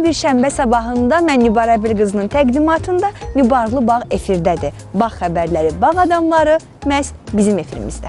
Bir şənbə sabahında mən Nübar Əbil qızının təqdimatında Nübarlı Bağ efirdədir. Bağ xəbərləri, bağ adamları məhz bizim efirimizdə.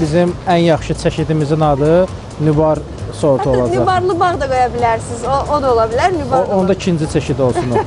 Bizim ən yaxşı çəşidimizin adı Nübar sortu olacaq. Nübarlı Bağ da qoya bilərsiniz. O, o da ola bilər. O, Nübarlı onda ikinci çeşid olsun o.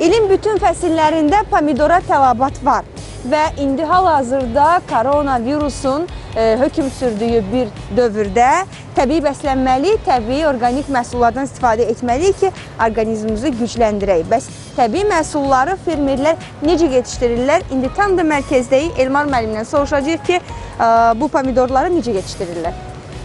İlin bütün fəsillərində pomidora tələbat var və indi hal-hazırda koronavirusun e, hökm sürdüyü bir dövrdə təbii bəslənməli, təbii orqanik məhsullardan istifadə etməliyik ki, orqanizmimizi gücləndirək. Bəs təbii məhsulları fermerlər necə yetişdirirlər? İndi tam da mərkəzdəyik. Elmar müəllimdən soruşacağıq ki, e, bu pomidorları necə yetişdirirlər?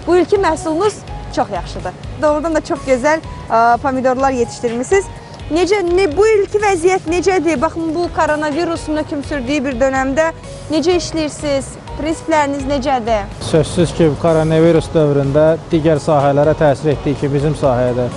Bu ilki məhsulunuz çox yaxşıdır. Doğrudan da çox gözəl e, pomidorlar yetişdirmisiniz. Necə, ne, bu ilki vəziyyət necədir? Baxın, bu koronavirusun hökm sürdüyü bir dönəmdə necə işləyirsiniz? Prinsipləriniz necədir? Sözsüz ki, koronavirus dövründə digər sahələrə təsir etdiyi ki, bizim sahəyə də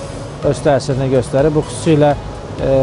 öz təsirini göstərir. Bu xüsusilə e,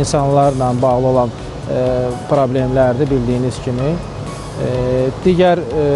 insanlarla bağlı olan e, problemlərdir bildiyiniz kimi. E, digər e,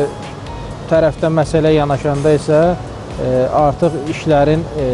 tərəfdən məsələ yanaşanda isə e, artıq işlərin e,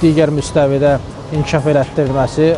digər müstəvidə inkişaf elətdirilməsi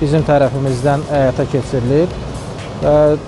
bizim tərəfimizdən həyata keçirilir.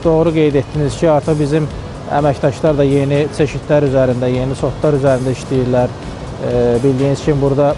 Doğru qeyd etdiniz ki, artıq bizim əməkdaşlar da yeni çeşidlər üzərində, yeni sortlar üzərində işləyirlər. E, bildiyiniz kimi burada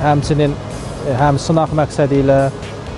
həmçinin e, həm sınaq məqsədi ilə,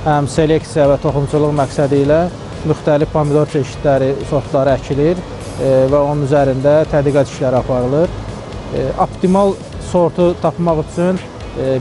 həm seleksiya və toxumçuluq məqsədi ilə müxtəlif pomidor çeşidləri, sortları əkilir e, və onun üzərində tədqiqat işləri aparılır. Optimal sortu tapmaq üçün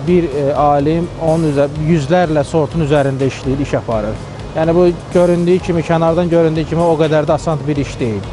bir e, alim onun üzə yüzlərlə sortun üzərində işləyir, iş aparır. Yəni bu göründüyü kimi, kənardan göründüyü kimi o qədər də asan bir iş deyil.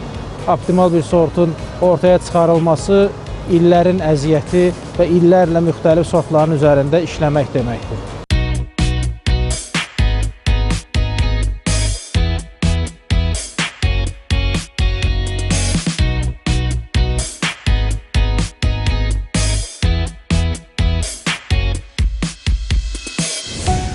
Optimal bir sortun ortaya çıxarılması illərin əziyyəti və illərlə müxtəlif sortların üzərində işləmək deməkdir.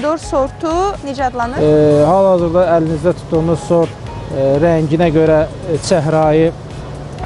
Pomidor sortu necə adlanır? E, Hal-hazırda əlinizdə tutduğunuz sort e, rənginə görə e, çəhrayı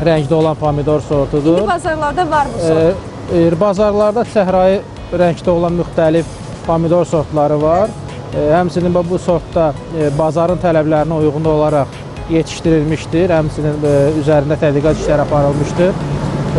rəngdə olan pomidor sortudur. İndi bazarlarda var bu sort. E, e, bazarlarda çəhrayı rəngdə olan müxtəlif pomidor sortları var. E, həmçinin bu sortda e, bazarın tələblərinə uyğun olaraq yetişdirilmişdir. Həmçinin e, üzərində tədqiqat işləri aparılmışdır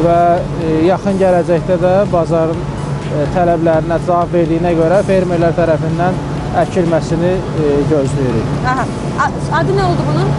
və e, yaxın gələcəkdə də bazarın tələblərinə cavab verdiyinə görə fermerlər tərəfindən əkilməsini e, gözləyirik. Aha. Adı nə oldu bunun?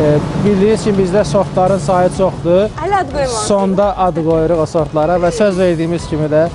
E, Bildiyiniz kimi bizdə sortların sayı çoxdur. Hələ ad qoymamışsınız. Sonda adı qoyuruq o sortlara və söz verdiyimiz kimi də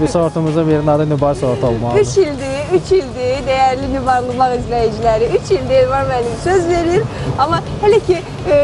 bir sortumuzun birinin adı Nübar sortu olmalıdır. 3 ildir, 3 ildir dəyərli Nüvarlı Bağ izləyiciləri. 3 ildir Elmar müəllim söz verir. Amma hələ ki e,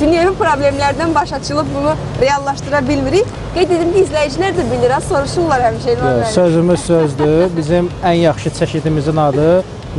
dünyevi problemlərdən baş açılıb bunu reallaşdıra bilmirik. Qeyd edim ki, izləyicilər də bilir, soruşurlar həmişə Elmar müəllim. Sözümüz sözdür. Bizim ən yaxşı çəşidimizin adı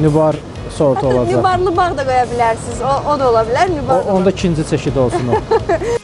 Nübar sortu Hətta olacaq. Nübarlı Bağ da qoya bilərsiniz. O, o da ola bilər. O, Nübarlı Bağ. onda ikinci çeşid olsun o.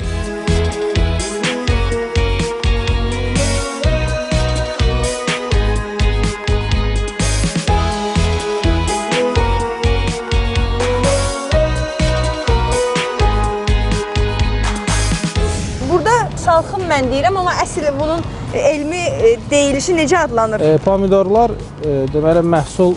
salxım mən deyirəm, amma əsl bunun e, elmi e, deyilişi necə adlanır? E, pomidorlar e, deməli məhsul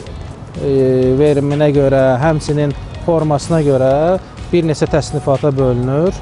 e, veriminə görə, həmçinin formasına görə bir neçə təsnifata bölünür.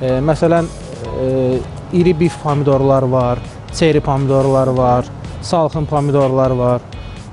E, məsələn, e, iri bif pomidorlar var, çeri pomidorlar var, salxım pomidorlar var.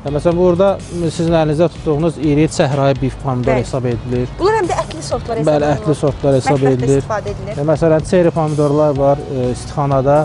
E, məsələn, burada sizin əlinizdə tutduğunuz iri çəhrayı bif pomidor Bəli. hesab edilir. Bunlar həm də sortlar hesab Bəli, ətli sortlar hesab Mətbəxdə edilir. istifadə edilir. E, Məsələn, çeri pomidorlar var e, istixanada.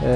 E,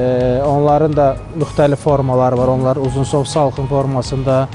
onların da müxtəlif formaları var. Onlar uzun sov salxım formasında,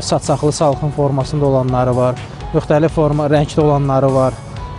saçaqlı salxım formasında olanları var. Müxtəlif forma, rəngdə olanları var.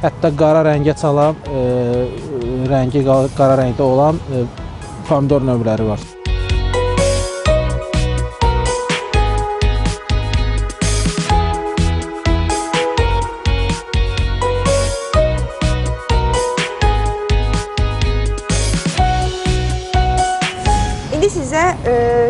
Hətta qara rəngə çalan, rəngi qa- qara rəngdə olan pomidor növləri var.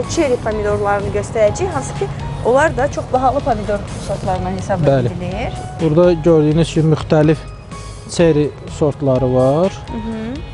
Çeri pomidorlarını göstərəcəyik, hansı ki Onlar da çox bahalı pomidor sortlarından hesab Bəli. edilir. Burada gördüyünüz kimi müxtəlif çeri sortları var.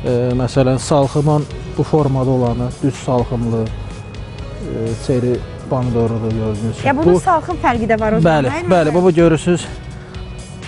E, məsələn, salxımın bu formada olanı, düz salxımlı e, çeri pomidorudur gördüyünüz kimi. Ya bunun salxım fərqi də var o zaman. Bəli, deyilmi? bəli, bu bu görürsüz.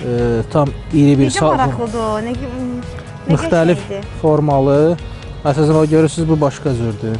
E, tam iri bir Necə salxım. maraqlıdır o. Nə, nə Müxtəlif qəşəngdir. formalı. Məsələn, görürsüz bu başqa cürdür.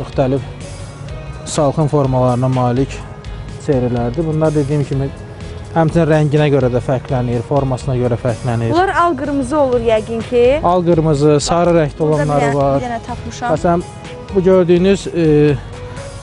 Müxtəlif salxım formalarına malik çerilərdir. Bunlar dediyim kimi həmçinin rənginə görə də fərqlənir, formasına görə fərqlənir. Bunlar al qırmızı olur yəqin ki. Al qırmızı, sarı rəngdə olanları var. Bir dənə tapmışam. Məsələn, bu gördüyünüz e,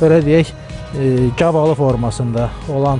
belə deyək, e, gabalı formasında olan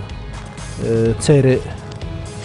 e, çeri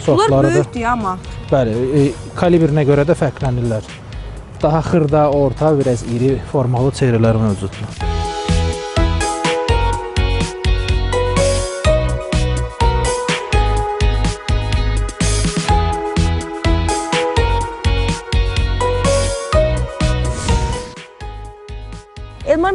Bunlar sortlarıdır. böyükdür amma. Bəli, e, kalibrinə görə də fərqlənirlər. Daha xırda, orta, biraz iri formalı çeyrələr mövcuddur.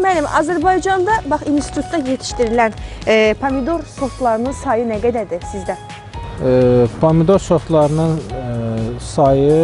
Müəllim, Azərbaycanda bax institutda yetişdirilən e, pomidor sortlarının sayı nə qədərdir sizdə? E, pomidor sortlarının e, sayı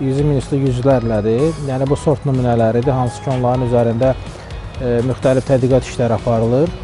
100 min üstü yüzlərlədir. Yəni bu sort nümunələridir, hansı ki onların üzərində e, müxtəlif tədqiqat işləri aparılır.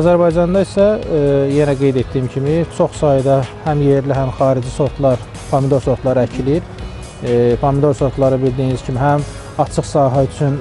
Azərbaycanda isə e, yenə qeyd etdiyim kimi çox sayda həm yerli, həm xarici sortlar, pomidor sortları əkilir. E, pomidor sortları bildiyiniz kimi həm açıq sahə üçün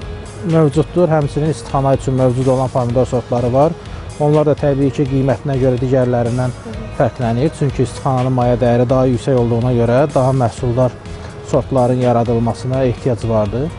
mövcuddur, həmçinin istixana üçün mövcud olan pomidor sortları var. Onlar da təbii ki, qiymətinə görə digərlərindən fərqlənir. Çünki istixananın maya dəyəri daha yüksək olduğuna görə daha məhsuldar sortların yaradılmasına ehtiyac vardır.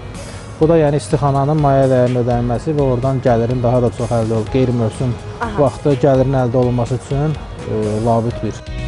Bu da yəni istixananın maya dəyərinin ödənilməsi və oradan gəlirin daha da çox əldə olunması, qeyri-mövsüm vaxtı gəlirin əldə olunması üçün e, labüd bir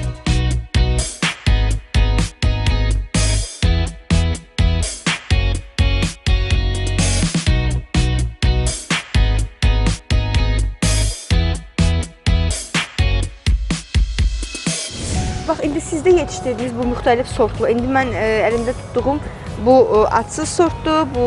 yetişdirdiyiniz bu müxtəlif sortlu. İndi mən e, əlimdə tutduğum bu e, adsız sortdur, bu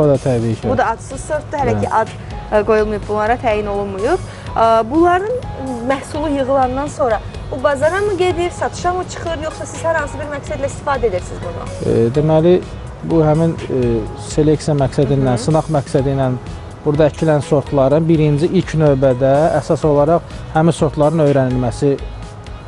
O e, da təbii ki. bu da adsız sortdur. Hələ ki ad e, qoyulmayıb, bunlara təyin olunmayıb. E, Bunların məhsulu yığılandan sonra bu bazara mı gedir, satışa mı çıxır, yoxsa siz hər hansı bir məqsədlə istifadə edirsiniz bunu? E, deməli bu həmin e, seleksiya məqsədi ilə, sınaq məqsədi ilə burada əkilən sortların birinci ilk növbədə əsas olaraq həmin sortların öyrənilməsi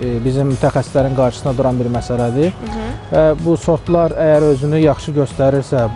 bizim mütəxəssislərin qarşısına duran bir məsələdir. Və bu sortlar əgər özünü yaxşı göstərirsə,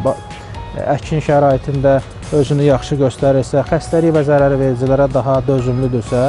əkin şəraitində özünü yaxşı göstərirsə, xəstəlik və zərər vericilərə daha dözümlüdürsə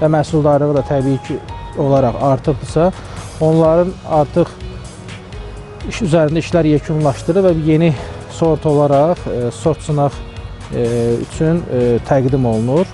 və məhsuldarlığı da təbii ki olaraq artıqdırsa, onların artıq iş üzərində işlər yekunlaşdırır və yeni sort olaraq sort sınaq üçün təqdim olunur.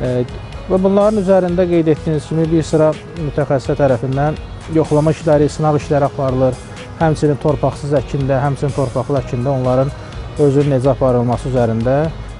E, və bunların üzərində qeyd etdiyiniz kimi bir sıra mütəxəssislər tərəfindən yoxlama işləri, sınaq işləri aparılır. Həmçinin torpaqsız əkində, həmçinin torpaqlı əkində onların özünün necə aparılması üzərində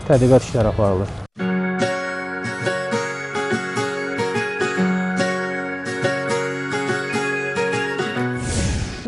tədqiqat işləri aparılır.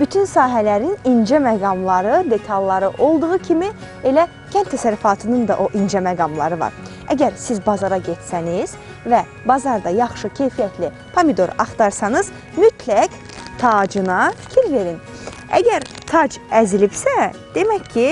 Bütün sahələrin incə məqamları, detalları olduğu kimi elə kənd təsərrüfatının da o incə məqamları var. Əgər siz bazara getsəniz və bazarda yaxşı keyfiyyətli pomidor axtarsanız, mütləq tacına fikir verin. Əgər tac əzilibsə, demək ki,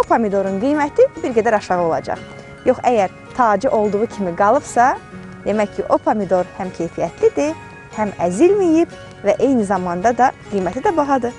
o pomidorun qiyməti bir qədər aşağı olacaq. Yox, əgər tacı olduğu kimi qalıbsa, demək ki, o pomidor həm keyfiyyətlidir, həm əzilməyib və eyni zamanda da qiyməti də bahadır.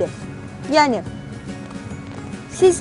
Dəfəlikdir. Yəni siz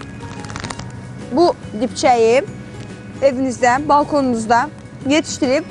bu dibçəyi evinizdə, balkonunuzda yetişdirib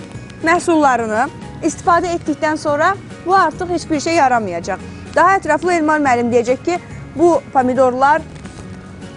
məhsullarını istifadə etdikdən sonra bu artıq heç bir şey yaramayacaq. Daha ətraflı Elmar müəllim deyəcək ki, bu pomidorlar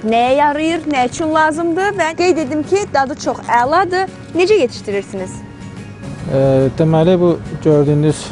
nəyə yarayır, nə üçün lazımdır və qeyd edim ki, dadı çox əladır. Necə yetişdirirsiniz? E, deməli bu gördüyünüz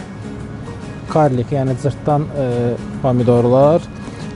karlik, yəni cırtdan e, pomidorlar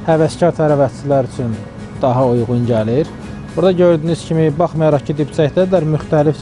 həvəskar tərəvətçilər üçün daha uyğun gəlir. Burada gördüyünüz kimi baxmayaraq ki dibçəkdədirlər müxtəlif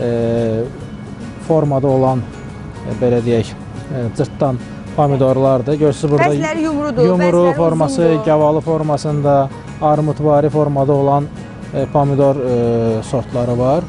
e, formada olan e, belə deyək, e, cırtdan pomidorlardır. Görürsüz burada Bəziləri yumrudur, yumru bəziləri forması, uzundur. gavalı formasında, armudvari formada olan e, pomidor e, sortları var.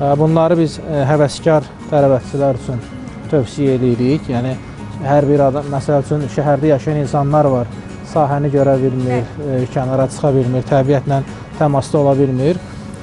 E, bunları biz e, həvəskar tələbəçilər üçün tövsiyə edirik. Yəni hər bir adam, məsəl üçün şəhərdə yaşayan insanlar var. Sahəni görə bilmir, e, kənara çıxa bilmir, təbiətlə təmasda ola bilmir.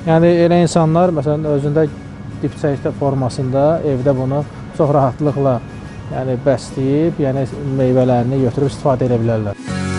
Yəni elə insanlar məsələn özündə dibçəkdə formasında evdə bunu çox rahatlıqla yəni bəsləyib, yəni meyvələrini götürüb istifadə edə bilərlər.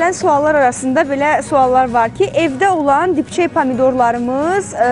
Gələn suallar arasında belə suallar var ki, evdə olan dibçək pomidorlarımız e,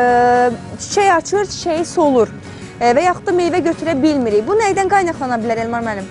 çiçək açır, çiçəyi solur e, və yaxud da meyvə götürə bilmirik. Bu nədən qaynaqlana bilər Elmar müəllim?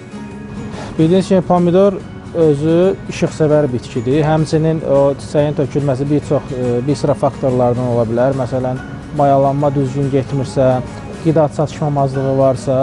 Bildiyiniz kimi pomidor özü işıqsevər bitkidir. Həmçinin o çiçəyin tökülməsi bir çox e, bir sıra faktorlardan ola bilər. Məsələn, mayalanma düzgün getmirsə, qida çatışmamazlığı varsa,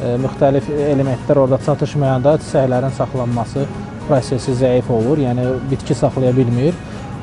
müxtəlif elementlər orada çatışmayanda çiçəklərin saxlanması prosesi zəif olur, yəni bitki saxlaya bilmir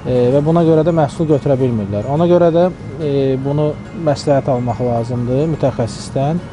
e, və buna görə də məhsul götürə bilmirlər. Ona görə də e, bunu məsləhət almaq lazımdır mütəxəssisdən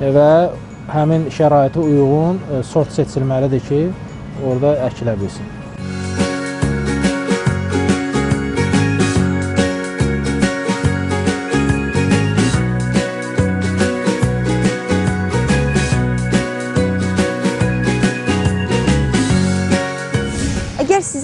e, və həmin şəraitə uyğun sort seçilməlidir ki, orada əkilə bilsin.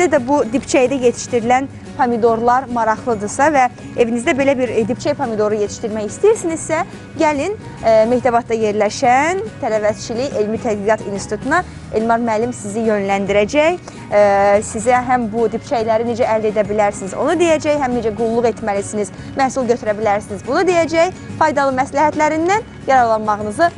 Sizə də bu dibçəkdə yetişdirilən pomidorlar maraqlıdırsa və evinizdə belə bir e, dibçək pomidoru yetişdirmək istəyirsinizsə, gəlin e, Mehdəbadda yerləşən Tələbəçilik Elmi Tədqiqat İnstitutuna Elmar müəllim sizi yönləndirəcək. E, sizə həm bu dibçəkləri necə əldə edə bilərsiniz, onu deyəcək, həm necə qulluq etməlisiniz, məhsul götürə bilərsiniz, bunu deyəcək. Faydalı məsləhətlərindən yararlanmağınızı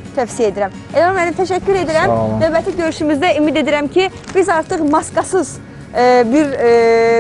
tövsiyə edirəm. Elmar müəllim təşəkkür edirəm. Növbəti görüşümüzdə ümid edirəm ki, biz artıq maskasız bir e,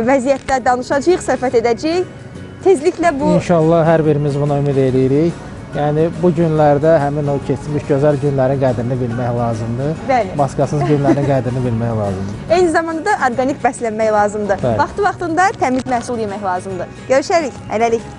vəziyyətdə danışacağıq, söhbət edəcəyik. Tezliklə bu İnşallah hər birimiz buna ümid edirik. Yəni bu günlərdə həmin o keçmiş gözəl günlərin qədrini bilmək lazımdır. Bəli. Maskasız günlərin qədrini bilmək lazımdır. eyni zamanda da orqanik bəslənmək lazımdır. Vaxtı-vaxtında təmiz məhsul yemək lazımdır. Görüşərik. Hələlik.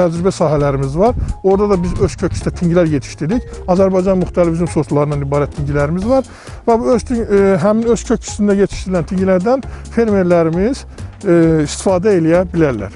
Təcrübə sahələrimiz var. Orada da biz öz kök üstə tingilər yetişdirdik. Azərbaycan müxtəlif üzüm sortlarından ibarət tingilərimiz var və bu öz ting- e, həmin öz kök üstündə yetişdirilən tingilərdən fermerlərimiz e, istifadə eləyə bilərlər.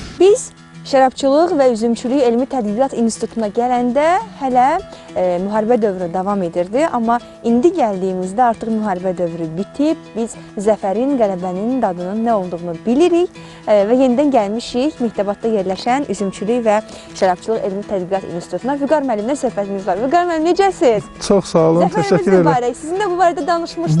Biz Şərabçılıq və Üzümçülük Elmi Tədqiqat İnstitutuna gələndə hələ e, müharibə dövrü davam edirdi, amma indi gəldiyimizdə artıq müharibə dövrü bitib, biz zəfərin, qələbənin dadının nə olduğunu bilirik e, və yenidən gəlmişik Mehdəbadda yerləşən Üzümçülük və Şərabçılıq Elmi Tədqiqat İnstitutuna. Vüqar müəllimlə söhbətimiz var. Vüqar müəllim necəsiz? Çox sağ olun, Zəfərimiz təşəkkür edirəm. mübarək. Sizinlə bu barədə danışmışdıq.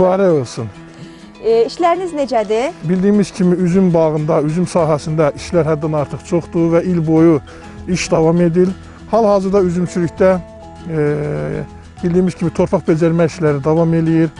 Mübarək olsun. E, işləriniz necədir? Bildiyimiz kimi üzüm bağında, üzüm sahəsində işlər həddən artıq çoxdur və il boyu iş davam edir. Hal-hazırda üzümçülükdə e, bildiyimiz kimi torpaq becərmə işləri davam eləyir.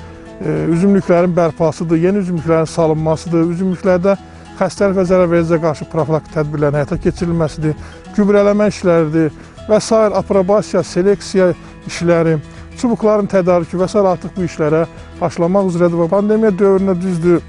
E, üzümlüklərin bərpasıdır, yeni üzümlüklərin salınmasıdır, üzümlüklərdə xəstəlik və zərər vericə qarşı profilaktik tədbirlərin həyata keçirilməsidir, gübrələmə işləridir və s. aprobasiya, seleksiya işləri, çubuqların tədarükü və s. artıq bu işlərə başlamaq üzrədir və pandemiya dövründə düzdür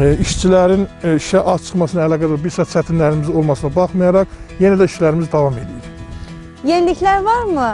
e, işçilərin e, işə az çıxmasına əlaqədar bir sıra çətinliklərimiz olmasına baxmayaraq yenə də işlərimiz davam edir. Yeniliklər varmı?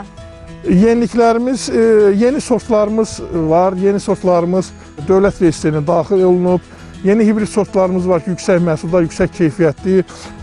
Yeniliklərimiz, e, yeni sortlarımız var. Yeni sortlarımız dövlət reyestrinə daxil olunub. Yeni hibrid sortlarımız var ki, yüksək məhsuldar, yüksək keyfiyyətli,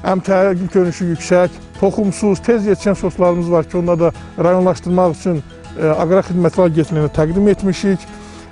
əmtəə görünüşü yüksək, toxumsuz, tez yetişən sortlarımız var ki, onları da rayonlaşdırmaq üçün Aqrar Xidmətlər Agentliyinə təqdim etmişik.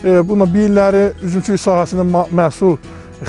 E, Buna bir illəri üzümçülük sahəsində məhsul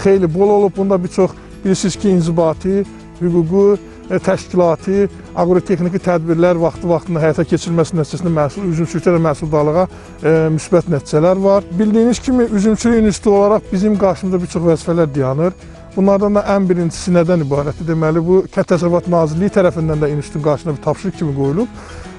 xeyli bol olub. Bunda bir çox bilirsiniz ki, inzibati, hüquqi, e, təşkilati, aqrotexniki tədbirlər vaxtı-vaxtında həyata keçirilməsi nəticəsində məhsul üzümçülükdə də məhsuldarlığa e, müsbət nəticələr var. Bildiyiniz kimi üzümçülük institutu olaraq bizim qarşımızda bir çox vəzifələr dayanır. Bunlardan da ən birincisi nədən ibarətdir? Deməli, bu Kənd Təsərrüfatı Nazirliyi tərəfindən də institutun qarşısına bir tapşırıq kimi qoyulub.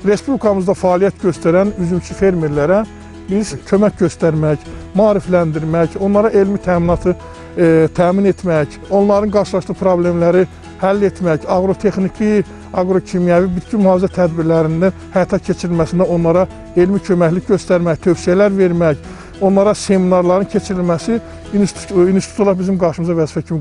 Respublikamızda fəaliyyət göstərən üzümçü fermerlərə biz kömək göstərmək, maarifləndirmək, onlara elmi təminatı e, təmin etmək, onların qarşılaşdığı problemləri həll etmək, aqrotexniki aqrokimyəvi bitki mühafizə tədbirlərinin həyata keçirilməsində onlara elmi köməklik göstərmək, tövsiyələr vermək, onlara seminarların keçirilməsi institut, institut olaraq bizim qarşımıza vəzifə kimi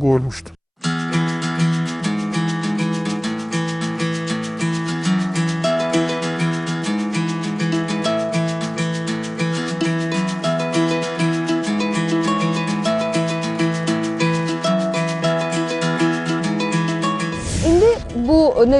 qoyulmuşdur.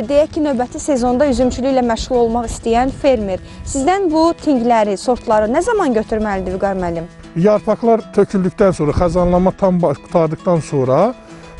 Deyək ki, növbəti sezonda üzümçülüklə məşğul olmaq istəyən fermer sizdən bu tingləri, sortları nə zaman götürməlidir Vüqar müəllim? Yarpaqlar töküldükdən sonra, xəzanlama tam qurtardıqdan sonra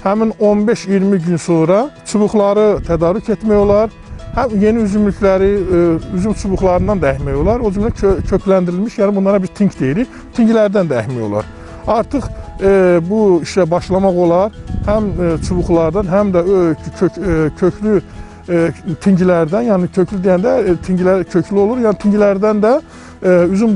həmin 15-20 gün sonra çubuqları tədarük etmək olar. Həm yeni üzümlükləri, e, üzüm çubuqlarından da əkmək olar. O cümlə kö kökləndirilmiş, yəni bunlara biz tink deyirik. Tinklərdən də əkmək olar. Artıq e, bu işə başlamaq olar. Həm e, çubuqlardan, həm də ö, kök, e, köklü e, tinglərdən, yəni köklü deyəndə e, tinglər köklü olur. Yəni tinglərdən də e, üzüm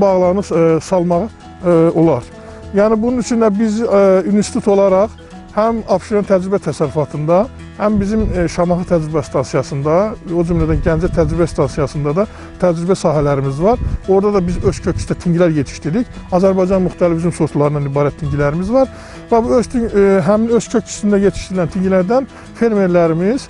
bağlarını e, salmağa e, olar. Yəni bunun üçün də biz e, institut olaraq həm Abşeron təcrübə təsərrüfatında, həm bizim e, Şamaxı təcrübə stansiyasında, o cümlədən Gəncə təcrübə stansiyasında da təcrübə sahələrimiz var. Orada da biz öz kök üstə tinglər yetişdiririk. Azərbaycan müxtəlif üzüm sortlarından ibarət tinglərimiz var. Və bu öz e, həmin öz kök üstündə yetişdirilən tinglərdən fermerlərimiz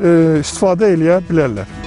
e, istifadə eləyə bilərlər.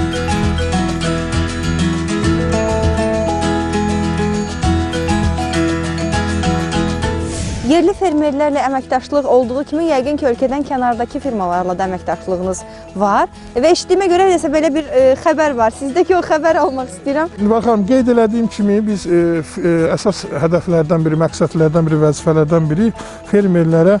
Yerli fermerlərlə əməkdaşlıq olduğu kimi yəqin ki, ölkədən kənardakı firmalarla da əməkdaşlığınız var və eşitdiyimə görə nəsə belə bir e, xəbər var. Sizdəki o xəbər almaq istəyirəm. Baxın, qeyd elədiyim kimi biz e, e, əsas hədəflərdən biri, məqsədlərdən biri, vəzifələrdən biri fermerlərə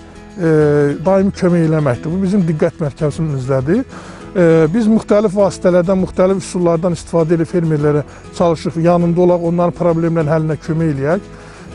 daimi kömək eləməkdir. Bu bizim diqqət mərkəzimizdədir. E, biz müxtəlif vasitələrdən, müxtəlif üsullardan istifadə edib fermerlərə çalışırıq, yanında olaq, onların problemlərin həllinə kömək eləyək.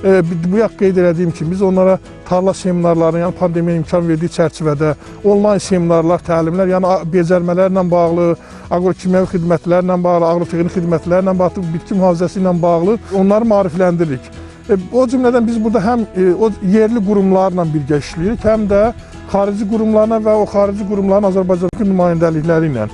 E, bu- yaq qeyd elədiyim kimi biz onlara tarla seminarlarını, yəni pandemiya imkan verdiyi çərçivədə onlayn seminarlar, təlimlər, yəni becərmələrlə bağlı, aqrokimyəvi xidmətlərlə bağlı, aqrotexniki xidmətlərlə bağlı, bitki mühafizəsi ilə bağlı onları maarifləndiririk. E, o cümlədən biz burada həm e, o yerli qurumlarla birgə işləyirik, həm də xarici qurumlarla və o xarici qurumların Azərbaycandakı nümayəndəlikləri ilə.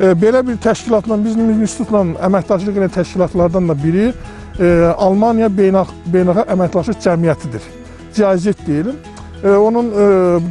E, belə bir təşkilatla bizim institutla əməkdaşlıq edən təşkilatlardan da biri Almaniya Beynəlx Beynəlxalq Əməkdaşlıq Cəmiyyətidir. GIZ deyilim. Onun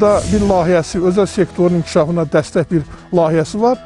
da bir layihəsi, özəl sektorun inkişafına dəstək bir layihəsi var.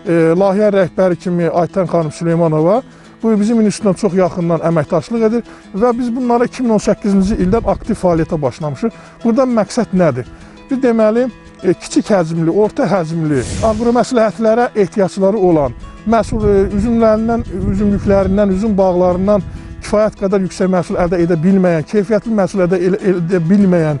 Layihə rəhbəri kimi Aytən xanım Süleymanova bu bizim institutla çox yaxından əməkdaşlıq edir və biz bunlara 2018-ci ildən aktiv fəaliyyətə başlamışıq. Burada məqsəd nədir? Biz deməli e, kiçik həcmli, orta həcmli aqro məsləhətlərə ehtiyacları olan, məhsul e, üzümlərindən, üzümlüklərindən, üzüm bağlarından kifayət qədər yüksək məhsul əldə edə bilməyən, keyfiyyətli məhsul əldə edə bilməyən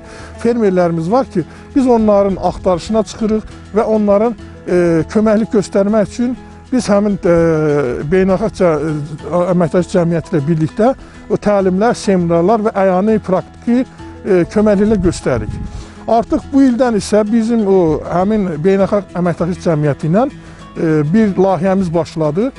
fermerlərimiz var ki, biz onların axtarışına çıxırıq və onların e, köməklik göstərmək üçün biz həmin e, beynəlxalq e, əməkdaşlıq cəmiyyəti ilə birlikdə o təlimlər, seminarlar və əyani praktiki e, köməkliklə göstəririk. Artıq bu ildən isə bizim o həmin beynəlxalq əməkdaşlıq cəmiyyəti ilə e, bir layihəmiz başladı.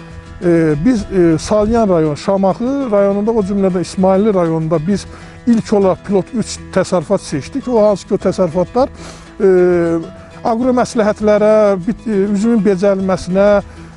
E, Biz e, Salyan rayonu, Şamaxı rayonunda, o cümlədən İsmailli rayonunda biz ilk olaraq pilot 3 təsərrüfat seçdik. O hansı ki, o təsərrüfatlar e, aqro məsləhətlərə, bit, e, üzümün becərilməsinə,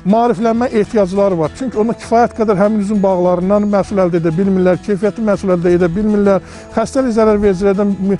maariflənmə ehtiyacları var. Çünki ona kifayət qədər həmin üzüm bağlarından məhsul əldə edə bilmirlər, keyfiyyətli məhsul əldə edə bilmirlər, xəstəlik zərər vericilərdən e,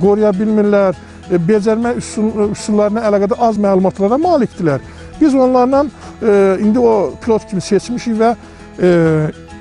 qoruya bilmirlər, e, becərmə üsul, üsullarına əlaqədar az məlumatlara malikdirlər. Biz onlarla e, indi o pilot kimi seçmişik və e,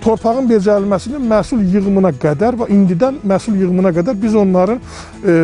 torpağın becərilməsinin məhsul yığımına qədər və indidən məhsul yığımına qədər biz onların e,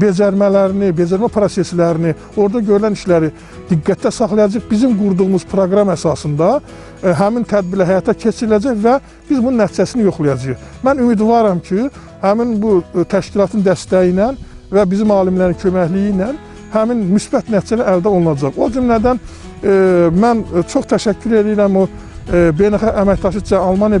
becərmələrini, becərmə proseslərini, orada görülən işləri diqqətdə saxlayacaq. Bizim qurduğumuz proqram əsasında e, həmin tədbirlər həyata keçiriləcək və biz bunun nəticəsini yoxlayacağıq. Mən ümidvaram ki, həmin bu e, təşkilatın dəstəyi ilə və bizim alimlərin köməkliyi ilə həmin müsbət nəticələr əldə olunacaq. O cümlədən e, mən çox təşəkkür edirəm o e, Beynəlxalq Əməkdaşlıq Almaniya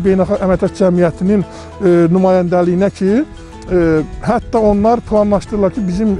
Beynəlxalq Əməkdaşlıq Cəmiyyətinin e, nümayəndəliyinə ki, e, hətta onlar planlaşdırırlar ki, bizim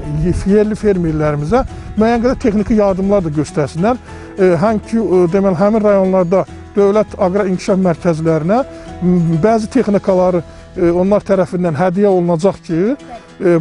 yerli fermerlərimizə müəyyən qədər texniki yardımlar da göstərsinlər. E, həm ki, e, deməli həmin rayonlarda dövlət aqrar inkişaf mərkəzlərinə bəzi texnikaları onlar tərəfindən hədiyyə olunacaq ki,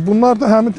bunlar da həmin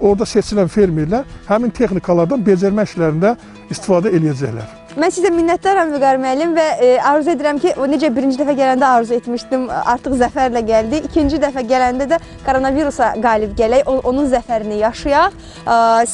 orada seçilən fermerlər həmin texnikalardan becərmə işlərində istifadə eləyəcəklər. Mən sizə minnətdaram Vüqar müəllim və e, arzu edirəm ki, necə birinci dəfə gələndə arzu etmişdim, artıq zəfərlə gəldi. İkinci dəfə gələndə də koronavirusa qalib gələk, onun zəfərini yaşayaq.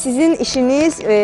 Sizin işiniz e,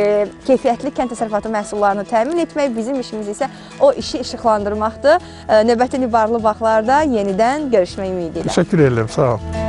keyfiyyətli kənd təsərrüfatı məhsullarını təmin etmək, bizim işimiz isə o işi işıqlandırmaqdır. E, Növbəti Nübarlı baxlarda yenidən görüşmək ümidi ilə. Təşəkkür edirəm, sağ olun.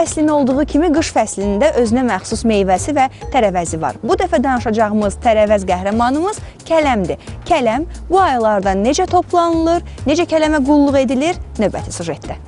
Hər fəslin olduğu kimi qış fəslində özünə məxsus meyvəsi və tərəvəzi var. Bu dəfə danışacağımız tərəvəz qəhrəmanımız kələmdir. Kələm bu aylarda necə toplanılır, necə kələmə qulluq edilir növbəti sujetdə.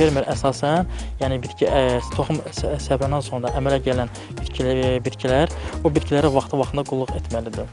Fermer əsasən, yəni bitki ə, toxum sə- səbrandan sonra əmələ gələn bitkilər, bitkilər o bitkilərə vaxtı-vaxtında qulluq etməlidir.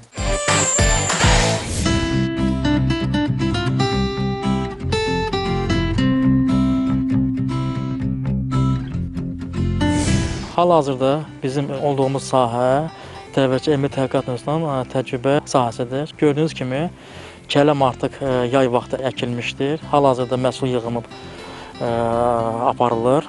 Hal-hazırda bizim olduğumuz sahə Tərəvəzçi Elmi Tədqiqat Növünün təcrübə sahəsidir. Gördüyünüz kimi kələm artıq ə, yay vaxtı əkilmişdir. Hal-hazırda məhsul yığımı ə, aparılır.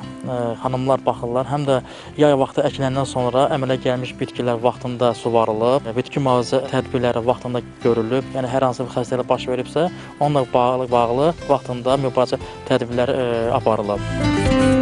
Xanımlar baxırlar. Həm də yay vaxtı əkiləndən sonra əmələ gəlmiş bitkilər vaxtında suvarılıb, bitki mühafizə tədbirləri vaxtında görülüb. Yəni hər hansı bir xəstəlik baş veribsə, onunla bağlı bağlı vaxtında mübarizə tədbirləri aparılıb.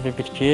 Hər bir bitki,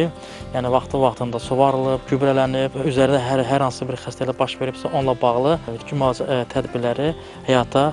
yəni vaxtı-vaxtında suvarılıb, gübrələnib, üzərində hər hər hansı bir xəstəlik baş veribsə, onunla bağlı bitki müalicə ə, tədbirləri həyata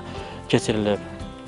keçirilib.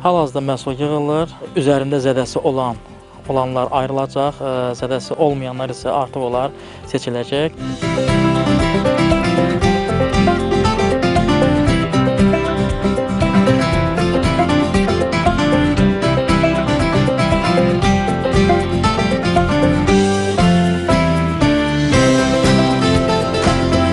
Hal-hazırda məhsul yığılır, üzərində zədəsi olan olanlar ayrılacaq, ə, zədəsi olmayanlar isə artıq olar seçiləcək.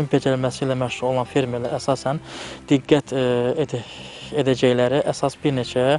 Kələmin becərilməsi ilə məşğul olan fermerlər əsasən diqqət ə, ede edəcəkləri əsas bir neçə ə,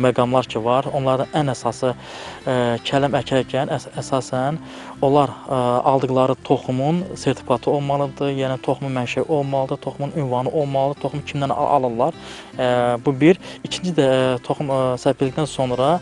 məqamlar ki var. Onlardan ən əsası ə, kələm əkərkən əs əsasən onlar ə, aldıqları toxumun sertifikatı olmalıdır. Yəni toxumun mənşəyi olmalıdır, toxumun ünvanı olmalıdır, toxum kimdən al alırlar. Ə, bu bir. İkinci də toxum ə, səpildikdən sonra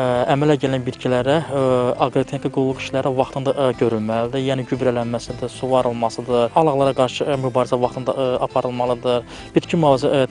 əmələ gələn bitkilərə ə, aqrotexniki qulluq işləri vaxtında görülməlidir. Yəni gübrələnməsidir, suvarılmasıdır, alaqlara qarşı mübarizə vaxtında aparılmalıdır. Bitki mühafizə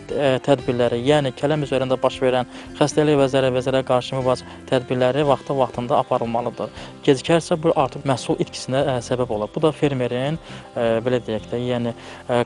tədbirləri, yəni kələm üzərində baş verən xəstəlik və zərər-və-zərərə qarşı mübarizə tədbirləri vaxtı-vaxtında aparılmalıdır. Gecikərsə bu artıq məhsul itkisinə səbəb olar. Bu da fermerin belə deyək də, yəni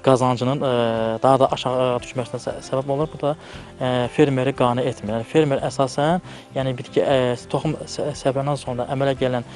qazancının daha da aşağı düşməsinə sə- səbəb olur. Bu da fermeri qane etmir. Yəni fermer əsasən, yəni bitki toxum sə- səbrandan sonra əmələ gələn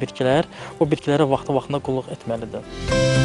bitkilər o bitkilərə vaxtı-vaxtında qulluq etməlidir.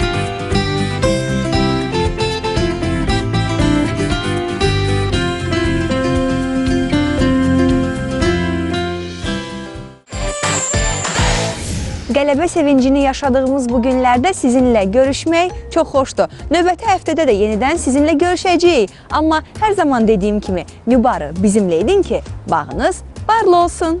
Qələbə sevincini yaşadığımız bu günlərdə sizinlə görüşmək çox xoşdur. Növbəti həftədə də yenidən sizinlə görüşəcəyik. Amma hər zaman dediyim kimi, Nübarı bizimlə edin ki, bağınız barlı olsun.